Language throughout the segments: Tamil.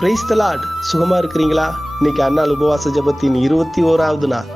பிரைஸ் தலாட் சுகமாக இருக்கிறீங்களா? இன்னைக்கு அண்ணாள் உபவாச ஜெபத்தின் இருபத்தி ஓராவது நாள்.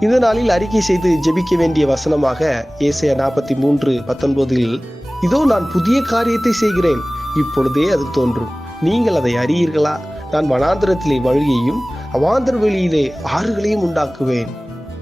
இந்த நாளில் அறிக்கை செய்து ஜெபிக்க வேண்டிய வசனமாக ஏசைய நாற்பத்தி மூன்று பத்தொன்பதில் இதோ நான் புதிய காரியத்தை செய்கிறேன். இப்பொழுதே அது தோன்றும். நீங்கள் அதை அறியீர்களா? நான் வனாந்திரத்திலே வழியையும் அவாந்தர் வெளியிலே ஆறுகளையும் உண்டாக்குவேன்.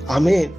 ஆமென்.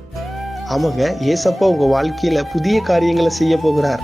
ஆமாங்க ஏசப்பா உங்கள் வாழ்க்கையில் புதிய காரியங்களை செய்ய போகிறார்.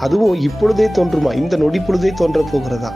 அதுவும் இப்பொழுதே தோன்றுமா? இந்த நொடி பொழுதே தோன்ற போகிறதா?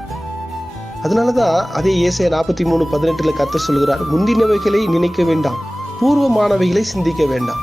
அதனால தான் அதே ஏசைய நாற்பத்தி மூணு பதினெட்டில் கத்த சொல்கிறார் முந்தினவைகளை நினைக்க வேண்டாம் பூர்வமானவைகளை சிந்திக்க வேண்டாம்.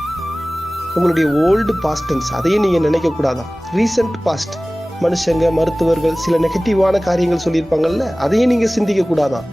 உங்களுடைய ஓல்டு பாஸ்டன்ஸ் அதையே நீங்கள் நினைக்கக்கூடாதான் ரீசன்ட் பாஸ்ட் மனுஷங்க மருத்துவர்கள் சில நெகட்டிவான காரியங்கள் சொல்லியிருப்பாங்கல்ல அதையே நீங்கள் சிந்திக்க கூடாதான்.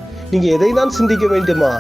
எதை தான் சிந்திக்க வேண்டுமா?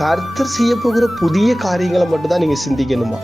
கர்த்தர் செய்ய போகிற புதிய காரியங்களை மட்டும்தான் நீங்கள் சிந்திக்கணுமா?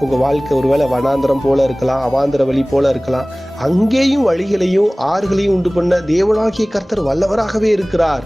உங்கள் வாழ்க்கை ஒருவேளை வனாந்திரம் போல இருக்கலாம் அவாந்திர வழி போல இருக்கலாம். அங்கேயும் வழிகளையும் ஆறுகளையும் உண்டு பண்ண தேவனாகிய கர்த்தர் வல்லவராகவே இருக்கிறார்.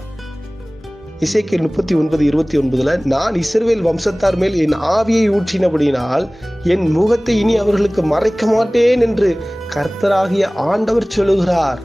இசைக்கு முப்பத்தி ஒன்பது இருபத்தி ஒன்பதுல நான் இஸ்ரவேல் வம்சத்தார் மேல் என் ஆவியை ஊற்றினபடினால் என் முகத்தை இனி அவர்களுக்கு மறைக்க மாட்டேன் என்று கர்த்தராகிய ஆண்டவர் சொல்லுகிறார்.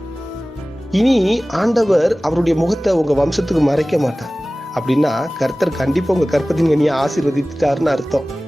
இனி ஆண்டவர் அவருடைய முகத்தை உங்க வம்சத்துக்கு மறைக்க மாட்டார். அப்படின்னா கர்த்தர் கண்டிப்பா உங்க கற்பத்தின் கனியை ஆசீர்வதித்தாருன்னு அர்த்தம்.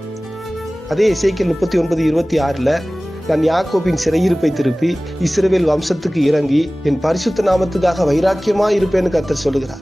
அதே இசைக்கல் முப்பத்தி ஒன்பது இருபத்தி ஆறில் நான் யாக்கோபின் சிறையிருப்பை திருப்பி இஸ்ரவேல் வம்சத்துக்கு இறங்கி என் பரிசுத்த நாமத்துக்காக வைராக்கியமா இருப்பேன்னு கர்த்தர் சொல்லுகிறார்.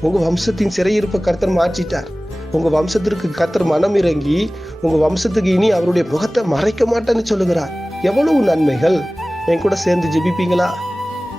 உங்க வம்சத்தின் சிறையிருப்பை கர்த்தர் மாற்றிட்டார். உங்க வம்சத்திற்கு கர்த்தர் மனம் இறங்கி உங்க வம்சத்துக்கு இனி அவருடைய முகத்தை மறைக்க மாட்டேன்னு சொல்லுகிறார். எவ்வளவு நன்மைகள். என் கூட சேர்ந்து ஜெபிப்பீங்களா?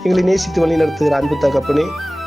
எங்களை நேசித்து வழி நடத்துகிற அன்பு தகப்பனே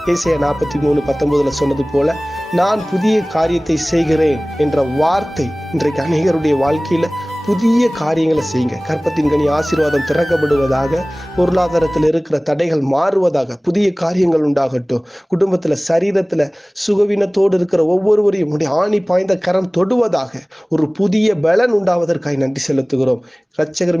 ஏசைய நாற்பத்தி மூணு பத்தொன்பதுல சொன்னது போல நான் புதிய காரியத்தை செய்கிறேன் என்ற வார்த்தை இன்றைக்கு அநேகருடைய வாழ்க்கையில புதிய காரியங்களை செய்யுங்க. கற்பத்தின் கனி ஆசீர்வாதம் திறக்கப்படுவதாக பொருளாதாரத்தில் இருக்கிற தடைகள் மாறுவதாக புதிய காரியங்கள் உண்டாகட்டும். குடும்பத்தில் சரீரத்தில் சுகவீனத்தோடு இருக்கிற ஒவ்வொருவரையும் உடைய ஆணி பாய்ந்த கரம் தொடுவதாக ஒரு புதிய பலன் உண்டாவதற்காக நன்றி செலுத்துகிறோம். இரட்சகர்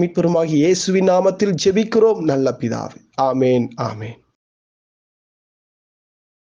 மீட்பெருமாகி இயேசுவின் நாமத்தில் ஜெபிக்கிறோம். நல்ல பிதாவே. ஆமேன் ஆமேன்.